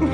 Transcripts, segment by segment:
Je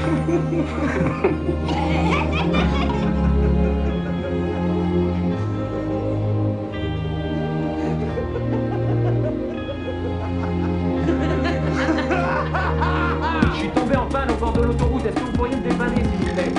suis tombé en panne au bord de l'autoroute. Est-ce que vous pourriez me dépanner, s'il vous plaît?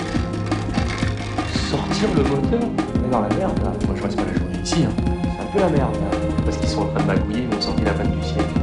Sortir le moteur? On est dans la merde là. Moi je reste pas la journée ici. Hein. C'est un peu la merde là. Parce qu'ils sont en train de magouiller, ils m'ont sorti la panne du siècle.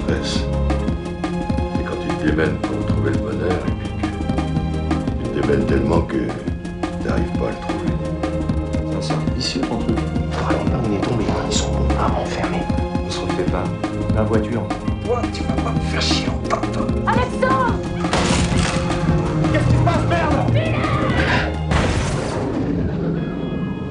Stress. C'est quand tu te démènes pour trouver le bonheur démènes tellement que tu n'arrives pas à le trouver. C'est un cercle vicieux ton truc. Vraiment pas on est tombé, hein. ils sont à enfermés. On se refait pas. La voiture. Toi, tu vas pas me faire chier en partant. Alexandre Qu'est-ce qui se passe, merde?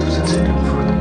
Tout ça, c'est de ma faute.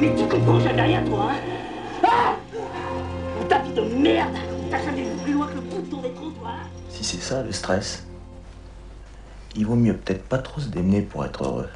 Mais tu comprends jamais rien, toi, hein Ah Ta vie de merde T'as jamais vu plus loin que le bout de ton écran, toi hein? Si c'est ça le stress, il vaut mieux peut-être pas trop se démener pour être heureux.